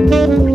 Música